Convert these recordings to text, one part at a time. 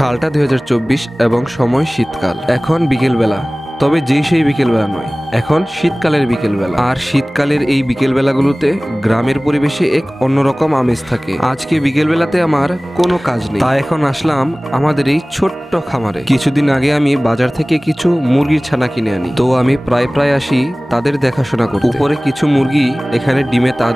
সালটা দু হাজার চব্বিশ এবং সময় শীতকাল। এখন বিকেলবেলা। তবে যেই সেই বিকেলবেলা নয়, এখন শীতকালের বিকেলবেলা। আর শীতকালের এই বিকেলবেলাগুলোতে গ্রামের পরিবেশে এক অন্যরকম আমেজ থাকে। আজকে বিকেলবেলাতে আমার কোনো কাজ নেই। তাই এখন আসলাম আমাদের এই ছোট্ট খামারে। কিছুদিন আগে আমি বাজার থেকে কিছু মুরগির ছানা কিনে আনি। তো আমি প্রায় প্রায় আসি তাদের দেখাশোনা করতে। উপরে কিছু মুরগি এখানে ডিমে তা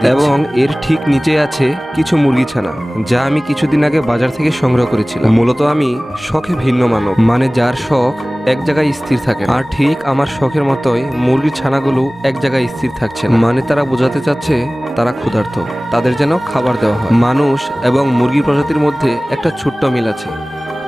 দেয় এবং এর ঠিক নিচে আছে কিছু মুরগি ছানা, যা আমি কিছুদিন আগে বাজার থেকে সংগ্রহ করেছিলাম। মূলত আমি শখে ভিন্ন মানব মানে যার শখ এক জায়গায় স্থির থাকে আর ঠিক আমার শখের মতোই মুরগির ছানাগুলো এক জায়গায় স্থির থাকছে। মানে তারা বোঝাতে চাচ্ছে তারা ক্ষুধার্ত। তাদের যেন খাবার দেওয়া হয়। মানুষ এবং মুরগি প্রজাতির মধ্যে একটা ছোট্ট মিল আছে।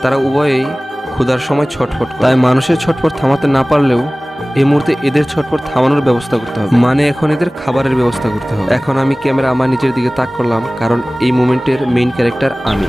তারা উভয়েই ক্ষুধার সময় ছটফট। তাই মানুষের ছটফট থামাতে না পারলেও এই মুহূর্তে এদের ছটফট থামানোর ব্যবস্থা করতে হবে। মানে এখন এদের খাবারের ব্যবস্থা করতে হবে। এখন আমি ক্যামেরা আমার নিজের দিকে তাক করলাম কারণ এই মুমেন্টের মেইন ক্যারেক্টার আমি।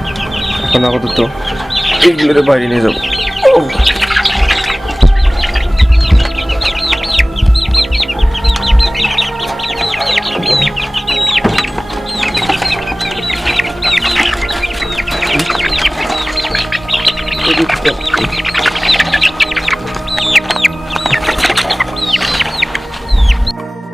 এখন আপাতত এইগুলোর বাইরে নিয়ে যাব।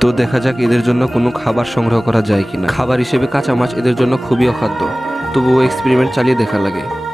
তো দেখা যাক এদের জন্য কোনো খাবার সংগ্রহ করা যায় কিনা। খাবার হিসেবে কাঁচা মাছ এদের জন্য খুবই অখাদ্য। তবুও এক্সপেরিমেন্ট চালিয়ে দেখা লাগে।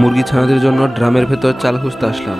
মুরগি ছানাদের জন্য ড্রামের ভেতর চাল খুঁজতে আসলাম,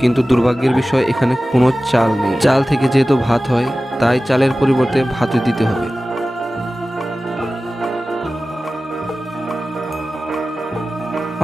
কিন্তু দুর্ভাগ্যের বিষয় এখানে কোনো চাল নেই। চাল থেকে যেহেতু ভাত হয়, তাই চালের পরিবর্তে ভাতে দিতে হবে।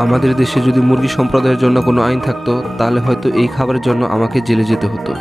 আমাদের দেশে যদি মুরগি সম্প্রদায়ের জন্য কোনো আইন থাকতো, তাহলে হয়তো এই খাবারের জন্য আমাকে জেলে যেতে হতো।